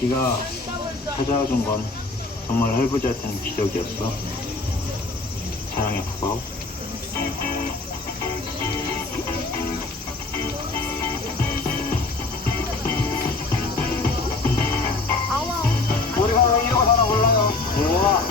네가 찾아준 건 정말 할부지한테는 기적이었어. 사랑해 푸바오. 우리가 왜 이러고 사나 몰라요. 우와.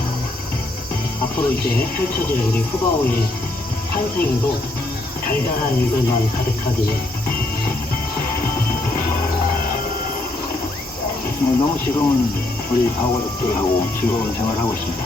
앞으로 이제 펼쳐질 우리 후바오의 환생도 달달한 일들만 가득하게 뭐 너무 지금은 우리 바오 가족들하고 즐거운 생활을 하고 있습니다.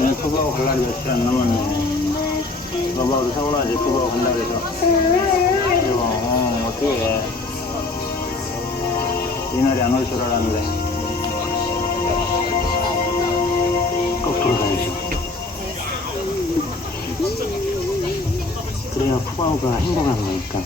네, 푸바오 갈 날이 며칠 안 남았네. 너봐도 서운하지, 푸바오 간 날에서. 이거, 어, 어떻게 해. 이 날이 안 올 줄 알았는데. 거꾸로 가야죠. 그래야 후바오가 행복한 거니까.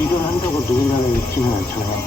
이걸 한다고 누군가를 잃지는 않잖아요.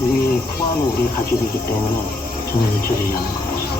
우리 포함은 우리 가족이기 때문에 저는 잊혀지지 않을 것 같습니다.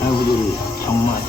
할아버지를 정말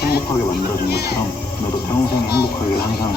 행복하게 만들어준 것처럼 너도 평생 행복하게 항상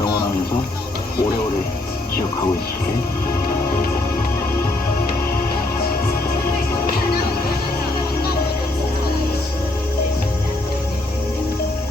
영원하면서 오래오래 기억하고 있을게.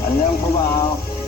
안녕, 고마워.